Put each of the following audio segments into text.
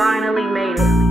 finally made it.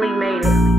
really made it.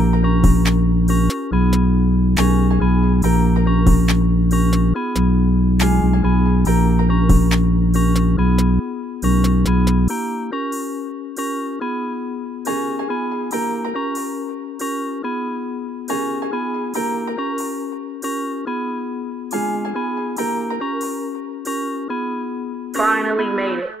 Finally made it.